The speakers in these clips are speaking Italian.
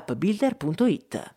appbuilder.it.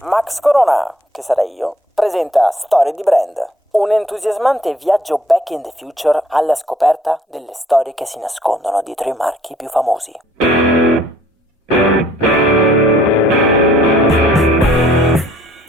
Max Corona, che sarei io, presenta Storie di Brand, un entusiasmante viaggio back in the future alla scoperta delle storie che si nascondono dietro i marchi più famosi.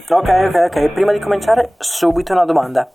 Ok, ok, ok, prima di cominciare subito una domanda.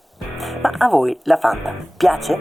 Ma a voi la Fanta piace?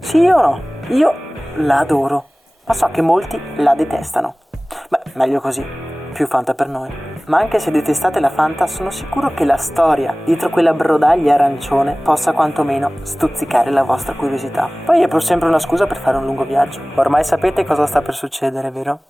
Sì o no? Io la adoro, ma so che molti la detestano. Beh, meglio così, più Fanta per noi. Ma anche se detestate la Fanta, sono sicuro che la storia dietro quella brodaglia arancione possa quantomeno stuzzicare la vostra curiosità. Poi è pur sempre una scusa per fare un lungo viaggio. Ormai sapete cosa sta per succedere, vero?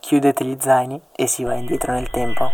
Chiudete gli zaini e si va indietro nel tempo.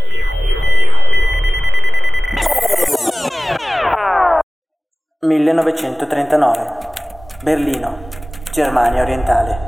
«1939. Berlino. Germania orientale.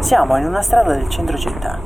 Siamo in una strada del centro città.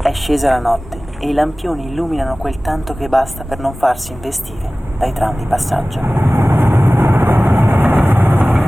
È scesa la notte e i lampioni illuminano quel tanto che basta per non farsi investire dai tram di passaggio.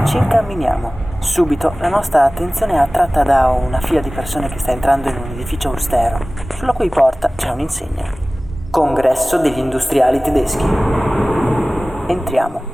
Ci incamminiamo. Subito la nostra attenzione è attratta da una fila di persone che sta entrando in un edificio austero, sulla cui porta c'è un'insegna. Congresso degli industriali tedeschi. Entriamo.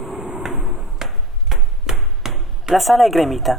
La sala è gremita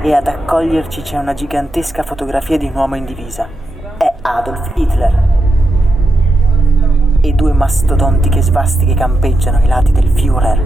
e ad accoglierci c'è una gigantesca fotografia di un uomo in divisa. È Adolf Hitler. E due mastodontiche svastiche campeggiano ai lati del Führer.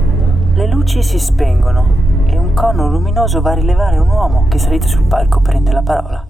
Le luci si spengono e un cono luminoso va a rilevare un uomo che salito sul palco prende la parola.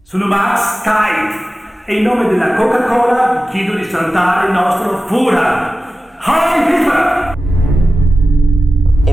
Sono Max Kite e in nome della Coca-Cola chiedo di salutare il nostro Führer. Heil Hitler!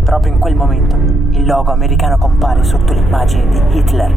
Proprio in quel momento il logo americano compare sotto l'immagine di Hitler.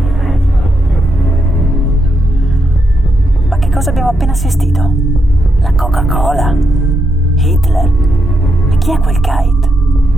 Ma che cosa abbiamo appena assistito? La Coca-Cola? Hitler? E chi è quel kite?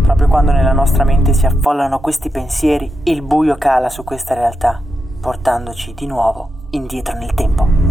Proprio quando nella nostra mente si affollano questi pensieri, il buio cala su questa realtà, portandoci di nuovo indietro nel tempo.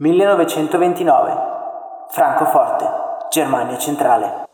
1929. Francoforte, Germania centrale.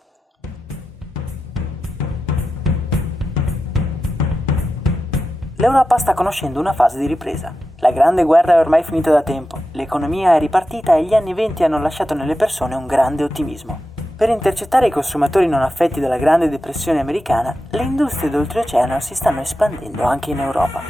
L'Europa sta conoscendo una fase di ripresa. La grande guerra è ormai finita da tempo, l'economia è ripartita e gli anni venti hanno lasciato nelle persone un grande ottimismo. Per intercettare i consumatori non affetti dalla grande depressione americana, le industrie d'oltreoceano si stanno espandendo anche in Europa.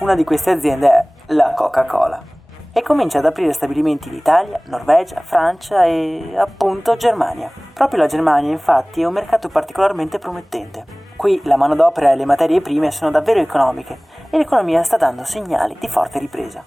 Una di queste aziende è la Coca-Cola e comincia ad aprire stabilimenti in Italia, Norvegia, Francia e appunto Germania. Proprio la Germania infatti è un mercato particolarmente promettente. Qui la manodopera e le materie prime sono davvero economiche e l'economia sta dando segnali di forte ripresa.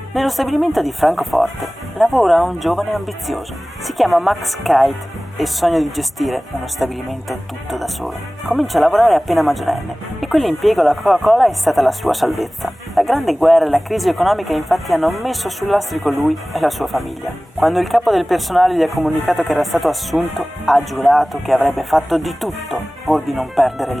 Nello stabilimento di Francoforte lavora un giovane ambizioso. Si chiama Max Kite e sogna di gestire uno stabilimento tutto da solo. Comincia a lavorare appena maggiorenne e quell'impiego alla Coca-Cola è stata la sua salvezza. La grande guerra e la crisi economica infatti hanno messo sul lastrico lui e la sua famiglia. Quando il capo del personale gli ha comunicato che era stato assunto, ha giurato che avrebbe fatto di tutto pur di non perdere il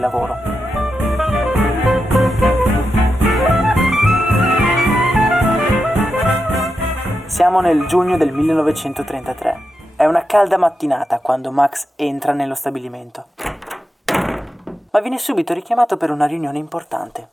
lavoro. Siamo nel giugno del 1933. È una calda mattinata quando Max entra nello stabilimento. Ma viene subito richiamato per una riunione importante.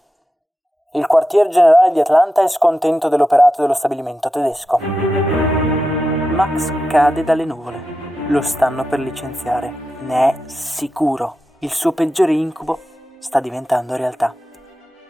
Il quartier generale di Atlanta è scontento dell'operato dello stabilimento tedesco. Max cade dalle nuvole. Lo stanno per licenziare. Ne è sicuro. Il suo peggiore incubo sta diventando realtà.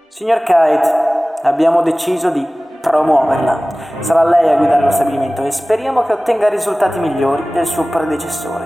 Signor Kite, abbiamo deciso di promuoverla. Sarà lei a guidare lo stabilimento e speriamo che ottenga risultati migliori del suo predecessore.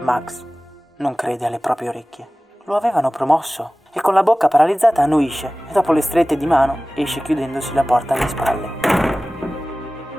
Max non crede alle proprie orecchie. Lo avevano promosso e con la bocca paralizzata annuisce e dopo le strette di mano esce chiudendosi la porta alle spalle.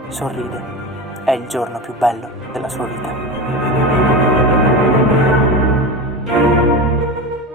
Sorride. È il giorno più bello della sua vita.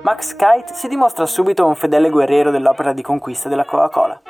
Max Kite si dimostra subito un fedele guerriero dell'opera di conquista della Coca-Cola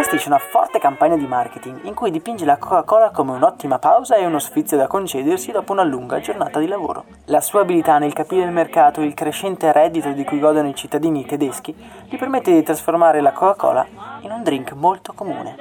imbastisce una forte campagna di marketing in cui dipinge la Coca-Cola come un'ottima pausa e uno sfizio da concedersi dopo una lunga giornata di lavoro. La sua abilità nel capire il mercato e il crescente reddito di cui godono i cittadini tedeschi gli permette di trasformare la Coca-Cola in un drink molto comune.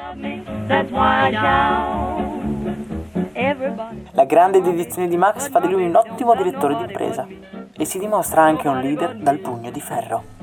La grande dedizione di Max fa di lui un ottimo direttore di impresa e si dimostra anche un leader dal pugno di ferro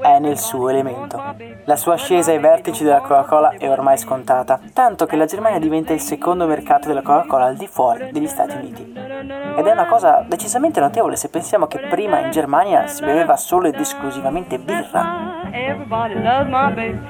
è nel suo elemento. La sua ascesa ai vertici della Coca-Cola è ormai scontata, tanto che la Germania diventa il secondo mercato della Coca-Cola al di fuori degli Stati Uniti. Ed è una cosa decisamente notevole se pensiamo che prima in Germania si beveva solo ed esclusivamente birra.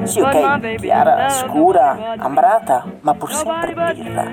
Sì, ok, chiara, scura, ambrata, ma pur sempre birra.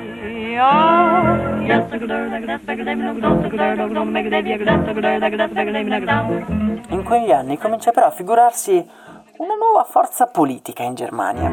In quegli anni comincia però a figurarsi una nuova forza politica in Germania.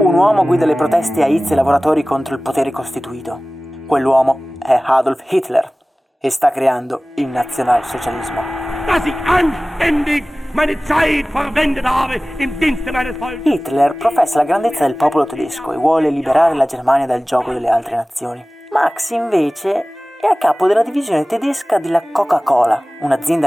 Un uomo guida le proteste a Hitz e lavoratori contro il potere costituito. Quell'uomo è Adolf Hitler e sta creando il nazionalsocialismo. Dass ich anständig meine Zeit verwendet habe im Dienste meines Volkes. Hitler professa la grandezza del popolo tedesco e vuole liberare la Germania dal gioco delle altre nazioni. Max invece è a capo della divisione tedesca della Coca-Cola, un'azienda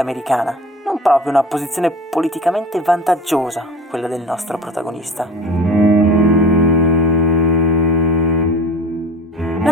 americana. Non proprio una posizione politicamente vantaggiosa, quella del nostro protagonista.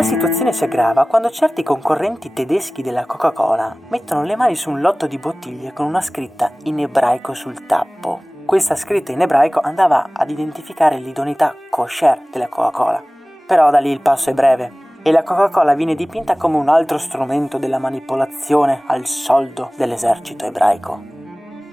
La situazione si aggrava quando certi concorrenti tedeschi della Coca-Cola mettono le mani su un lotto di bottiglie con una scritta in ebraico sul tappo. Questa scritta in ebraico andava ad identificare l'idoneità kosher della Coca-Cola. Però da lì il passo è breve e la Coca-Cola viene dipinta come un altro strumento della manipolazione al soldo dell'esercito ebraico.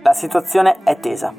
La situazione è tesa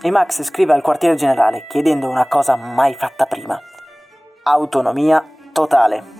e Max scrive al quartiere generale chiedendo una cosa mai fatta prima. Autonomia totale.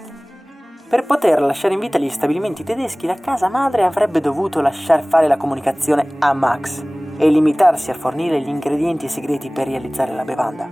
Per poter lasciare in vita gli stabilimenti tedeschi, la casa madre avrebbe dovuto lasciar fare la comunicazione a Max e limitarsi a fornire gli ingredienti segreti per realizzare la bevanda.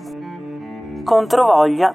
Controvoglia,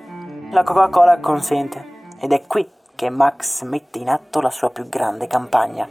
la Coca-Cola consente ed è qui che Max mette in atto la sua più grande campagna.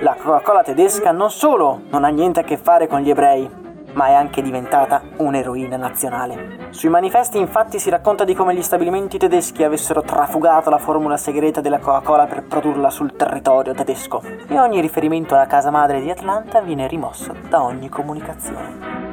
La Coca-Cola tedesca non solo non ha niente a che fare con gli ebrei, ma è anche diventata un'eroina nazionale. Sui manifesti infatti si racconta di come gli stabilimenti tedeschi avessero trafugato la formula segreta della Coca-Cola per produrla sul territorio tedesco e ogni riferimento alla casa madre di Atlanta viene rimosso da ogni comunicazione.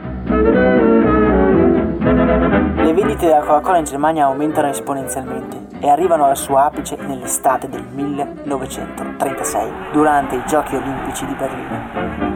Le vendite della Coca-Cola in Germania aumentano esponenzialmente e arrivano al suo apice nell'estate del 1936, durante i Giochi olimpici di Berlino.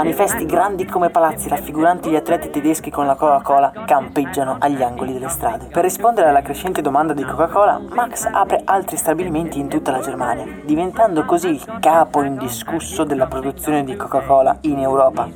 Manifesti grandi come palazzi raffiguranti gli atleti tedeschi con la Coca-Cola campeggiano agli angoli delle strade. Per rispondere alla crescente domanda di Coca-Cola, Max apre altri stabilimenti in tutta la Germania, diventando così il capo indiscusso della produzione di Coca-Cola in Europa.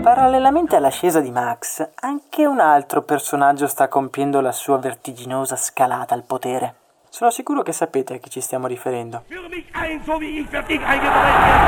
Parallelamente all'ascesa di Max, anche un altro personaggio sta compiendo la sua vertiginosa scalata al potere. Sono sicuro che sapete a chi ci stiamo riferendo.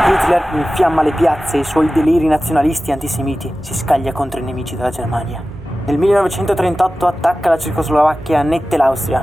Hitler infiamma le piazze e i suoi deliri nazionalisti antisemiti si scaglia contro i nemici della Germania. Nel 1938 attacca la Cecoslovacchia e annette l'Austria.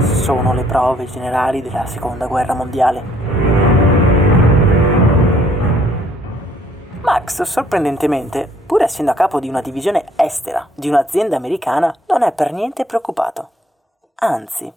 Sono le prove generali della seconda guerra mondiale. Max, sorprendentemente, pur essendo a capo di una divisione estera di un'azienda americana, non è per niente preoccupato. Anzi,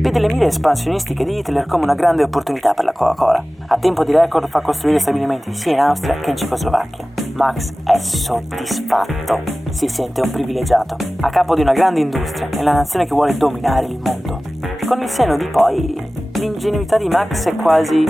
vede le mire espansionistiche di Hitler come una grande opportunità per la Coca-Cola. A tempo di record fa costruire stabilimenti sia in Austria che in Cecoslovacchia. Max è soddisfatto, si sente un privilegiato, a capo di una grande industria nella nazione che vuole dominare il mondo. Con il senno di poi, l'ingenuità di Max è quasi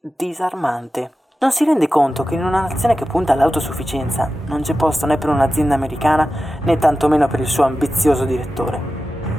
disarmante. Non si rende conto che in una nazione che punta all'autosufficienza non c'è posto né per un'azienda americana né tantomeno per il suo ambizioso direttore.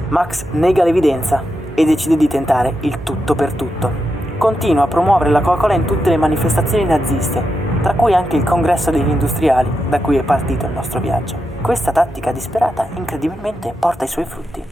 Max nega l'evidenza e decide di tentare il tutto per tutto. Continua a promuovere la Coca-Cola in tutte le manifestazioni naziste, tra cui anche il congresso degli industriali da cui è partito il nostro viaggio. Questa tattica disperata incredibilmente porta i suoi frutti.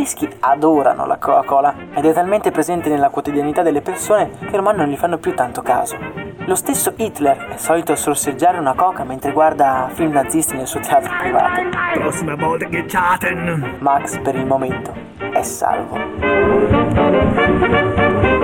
I tedeschi adorano la Coca-Cola ed è talmente presente nella quotidianità delle persone che ormai non gli fanno più tanto caso. Lo stesso Hitler è solito sorseggiare una coca mentre guarda film nazisti nel suo teatro privato. Prossima volta Gechaten. Max per il momento è salvo.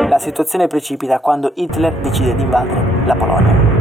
La situazione precipita quando Hitler decide di invadere la Polonia.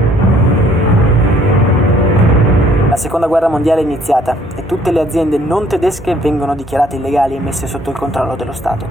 La seconda guerra mondiale è iniziata e tutte le aziende non tedesche vengono dichiarate illegali e messe sotto il controllo dello Stato.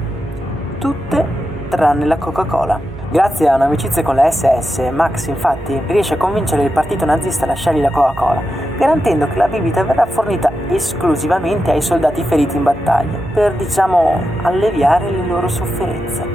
Tutte tranne la Coca-Cola. Grazie a un'amicizia con la SS, Max infatti riesce a convincere il partito nazista a lasciargli la Coca-Cola, garantendo che la bibita verrà fornita esclusivamente ai soldati feriti in battaglia, per diciamo alleviare le loro sofferenze.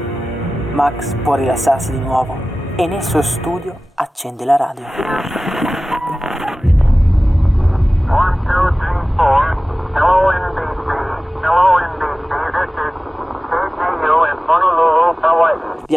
Max può rilassarsi di nuovo e nel suo studio accende la radio.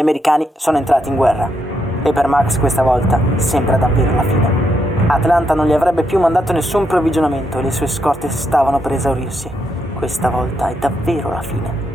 Americani sono entrati in guerra e per Max questa volta sembra davvero la fine. Atlanta non gli avrebbe più mandato nessun provvigionamento e le sue scorte stavano per esaurirsi. Questa volta è davvero la fine.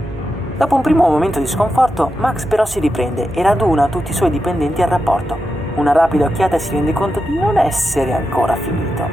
Dopo un primo momento di sconforto, Max però si riprende e raduna tutti i suoi dipendenti al rapporto. Una rapida occhiata e si rende conto di non essere ancora finito.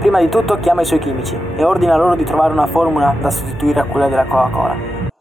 Prima di tutto chiama i suoi chimici e ordina loro di trovare una formula da sostituire a quella della Coca-Cola.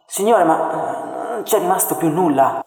Signore, ma eh, non c'è rimasto più nulla,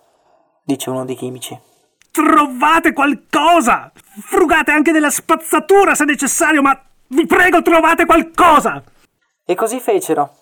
dice uno dei chimici. Trovate qualcosa! Frugate anche della spazzatura se necessario, ma vi prego trovate qualcosa! E così fecero.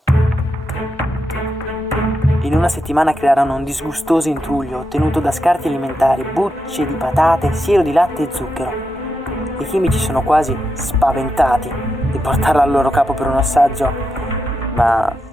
In una settimana crearono un disgustoso intruglio ottenuto da scarti alimentari, bucce di patate, siero di latte e zucchero. I chimici sono quasi spaventati di portarla al loro capo per un assaggio, ma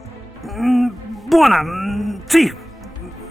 Mm, buona, mm, sì,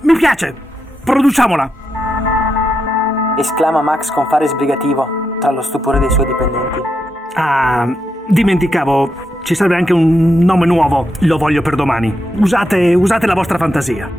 mi piace. Produciamola. esclama Max con fare sbrigativo tra lo stupore dei suoi dipendenti. Ah, dimenticavo, ci serve anche un nome nuovo. Lo voglio per domani. Usate, usate la vostra fantasia.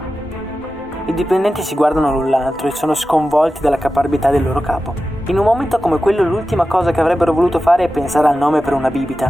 I dipendenti si guardano l'un l'altro e sono sconvolti dalla caparbietà del loro capo. In un momento come quello l'ultima cosa che avrebbero voluto fare è pensare al nome per una bibita,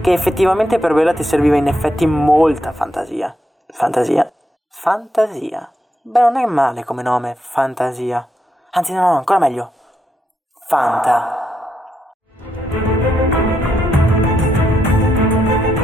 che effettivamente per Bella ti serviva in effetti molta fantasia. Fantasia? Fantasia. Beh, non è male come nome, fantasia. Anzi, no, no, ancora meglio. Fanta.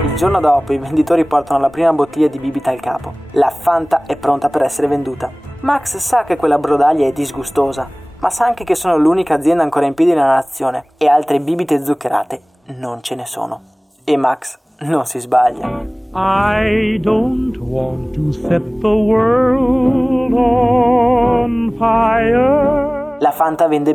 Il giorno dopo i venditori portano la prima bottiglia di bibita al capo. La Fanta è pronta per essere venduta. Max sa che quella brodaglia è disgustosa, ma sa anche che sono l'unica azienda ancora in piedi nella nazione e altre bibite zuccherate non ce ne sono. E Max non si sbaglia. I don't want to set the world on fire. La Fanta vende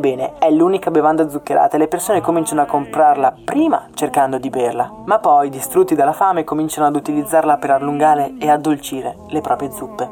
bene, è l'unica bevanda zuccherata e le persone cominciano a comprarla prima cercando di berla, ma poi, distrutti dalla fame, cominciano ad utilizzarla per allungare e addolcire le proprie zuppe.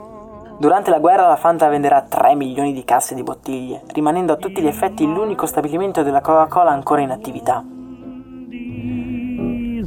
Durante la guerra la Fanta venderà 3 milioni di casse di bottiglie, rimanendo a tutti gli effetti l'unico stabilimento della Coca-Cola ancora in attività.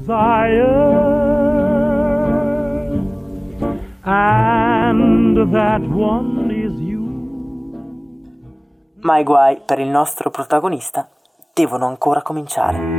Desire. And that one is you. Ma i guai per il nostro protagonista devono ancora cominciare.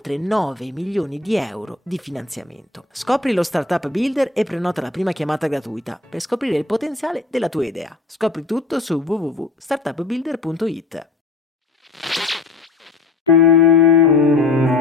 9 milioni di euro di finanziamento. Scopri lo Startup Builder e prenota la prima chiamata gratuita per scoprire il potenziale della tua idea. Scopri tutto su www.startupbuilder.it.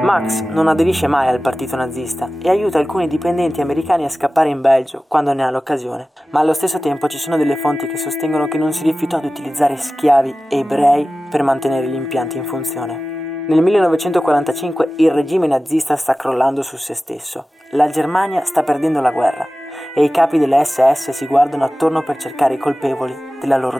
Max non aderisce mai al partito nazista e aiuta alcuni dipendenti americani a scappare in Belgio quando ne ha l'occasione, ma allo stesso tempo ci sono delle fonti che sostengono che non si rifiutò di utilizzare schiavi ebrei per mantenere gli impianti in funzione. Nel 1945 il regime nazista sta crollando su se stesso. La Germania sta perdendo la guerra e i capi delle SS si guardano attorno per cercare i colpevoli della loro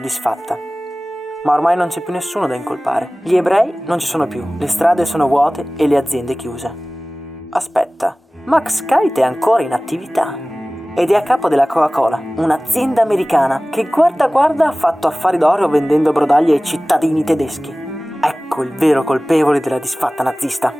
disfatta. Ma ormai non c'è più nessuno da incolpare. Gli ebrei non ci sono più, le strade sono vuote e le aziende chiuse. Aspetta, Max Kite è ancora in attività ed è a capo della Coca-Cola, un'azienda americana che guarda guarda ha fatto affari d'oro vendendo brodaglie ai cittadini tedeschi. Ecco il vero colpevole della disfatta nazista.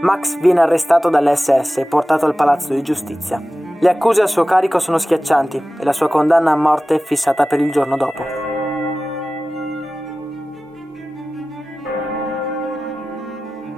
Max viene arrestato dall'SS e portato al palazzo di giustizia. Le accuse a suo carico sono schiaccianti e la sua condanna a morte è fissata per il giorno dopo.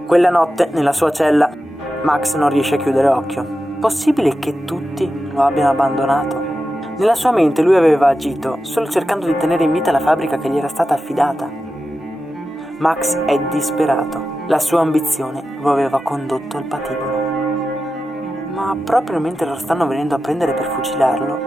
Quella notte, nella sua cella, Max non riesce a chiudere occhio. Possibile che tutti lo abbiano abbandonato? Nella sua mente lui aveva agito solo cercando di tenere in vita la fabbrica che gli era stata affidata. Max è disperato. La sua ambizione lo aveva condotto al patibolo. Ma proprio mentre lo stanno venendo a prendere per fucilarlo,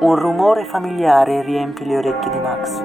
un rumore familiare riempie le orecchie di Max.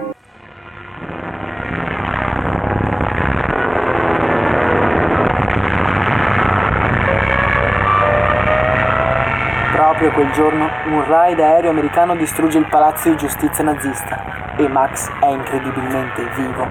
Proprio quel giorno un raid aereo americano distrugge il palazzo di giustizia nazista e Max è incredibilmente vivo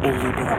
e libero.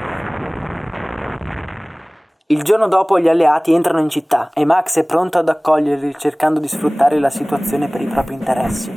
Il giorno dopo gli alleati entrano in città e Max è pronto ad accoglierli cercando di sfruttare la situazione per i propri interessi.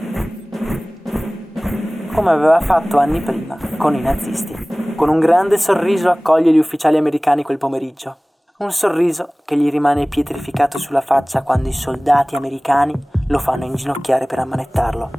Come aveva fatto anni prima con i nazisti. Con un grande sorriso accoglie gli ufficiali americani quel pomeriggio. Un sorriso che gli rimane pietrificato sulla faccia quando i soldati americani lo fanno inginocchiare per ammanettarlo.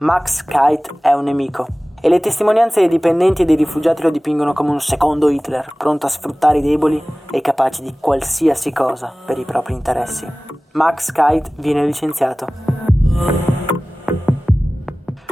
Max Kite è un nemico e le testimonianze dei dipendenti e dei rifugiati lo dipingono come un secondo Hitler, pronto a sfruttare i deboli e capace di qualsiasi cosa per i propri interessi. Max Kite viene licenziato.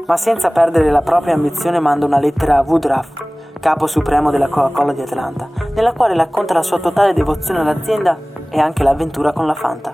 Ma senza perdere la propria ambizione manda una lettera a Woodruff, capo supremo della Coca-Cola di Atlanta, nella quale racconta la sua totale devozione all'azienda e anche l'avventura con la Fanta.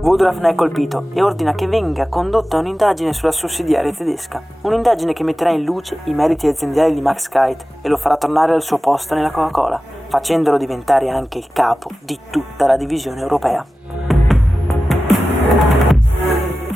Woodruff ne è colpito e ordina che venga condotta un'indagine sulla sussidiaria tedesca, un'indagine che metterà in luce i meriti aziendali di Max Kite e lo farà tornare al suo posto nella Coca-Cola, facendolo diventare anche il capo di tutta la divisione europea.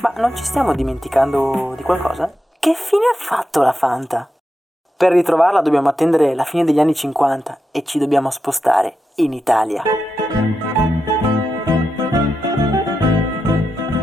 Ma non ci stiamo dimenticando di qualcosa? Che fine ha fatto la Fanta? Per ritrovarla dobbiamo attendere la fine degli anni 50 e ci dobbiamo spostare in Italia.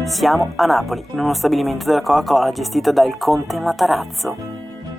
Siamo a Napoli, in uno stabilimento della Coca-Cola gestito dal Conte Matarazzo.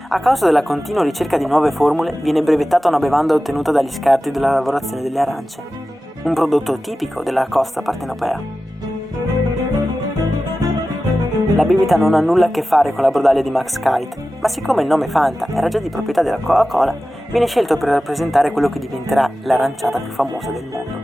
A causa della continua ricerca di nuove formule, viene brevettata una bevanda ottenuta dagli scarti della lavorazione delle arance, un prodotto tipico della costa partenopea. La bibita non ha nulla a che fare con la brodaglia di Max Kite, ma siccome il nome Fanta era già di proprietà della Coca-Cola, viene scelto per rappresentare quello che diventerà l'aranciata più famosa del mondo.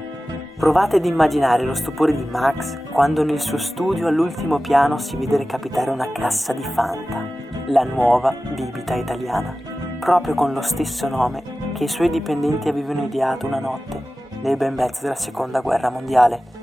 Provate ad immaginare lo stupore di Max quando nel suo studio all'ultimo piano si vede recapitare una cassa di Fanta, la nuova bibita italiana, proprio con lo stesso nome che i suoi dipendenti avevano ideato una notte nel ben mezzo della seconda guerra mondiale.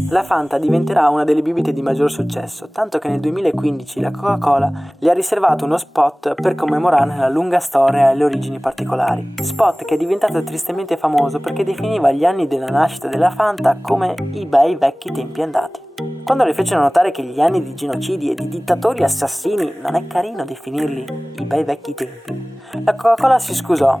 La Fanta diventerà una delle bibite di maggior successo, tanto che nel 2015 la Coca-Cola le ha riservato uno spot per commemorarne la lunga storia e le origini particolari. Spot che è diventato tristemente famoso perché definiva gli anni della nascita della Fanta come i bei vecchi tempi andati. Quando le fecero notare che gli anni di genocidi e di dittatori assassini non è carino definirli i bei vecchi tempi, la Coca-Cola si scusò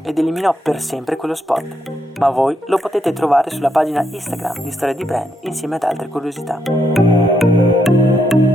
ed eliminò per sempre quello spot ma voi lo potete trovare sulla pagina Instagram di Storia di Brand insieme ad altre curiosità.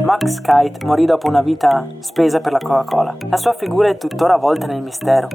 Max Kite morì dopo una vita spesa per la Coca-Cola. La sua figura è tuttora avvolta nel mistero.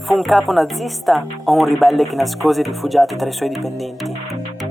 Fu un capo nazista o un ribelle che nascose i rifugiati tra i suoi dipendenti?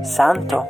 Santo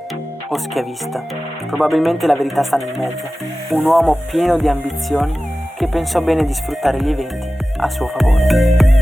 o schiavista? Probabilmente la verità sta nel mezzo. Un uomo pieno di ambizioni che pensò bene di sfruttare gli eventi a suo favore.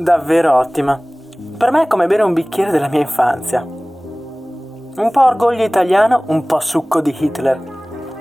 Davvero ottima. Per me è come bere un bicchiere della mia infanzia. Un po' orgoglio italiano, un po' succo di Hitler.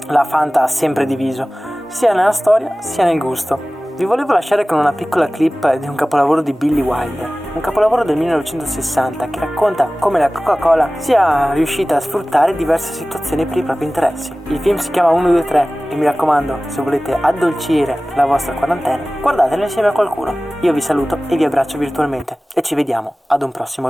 La Fanta ha sempre diviso, sia nella storia sia nel gusto. Vi volevo lasciare con una piccola clip di un capolavoro di Billy Wilder, un capolavoro del 1960 che racconta come la Coca-Cola sia riuscita a sfruttare diverse situazioni per i propri interessi. Il film si chiama 1, 2, 3 e mi raccomando, se volete addolcire la vostra quarantena, guardatelo insieme a qualcuno. Io vi saluto e vi abbraccio virtualmente e ci vediamo ad un prossimo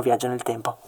viaggio nel tempo.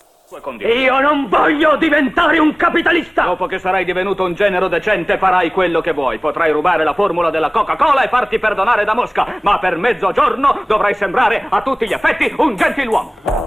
Io non voglio diventare un capitalista! Dopo che sarai divenuto un genero decente farai quello che vuoi. Potrai rubare la formula della Coca-Cola e farti perdonare da Mosca, ma per mezzogiorno dovrai sembrare a tutti gli effetti un gentiluomo.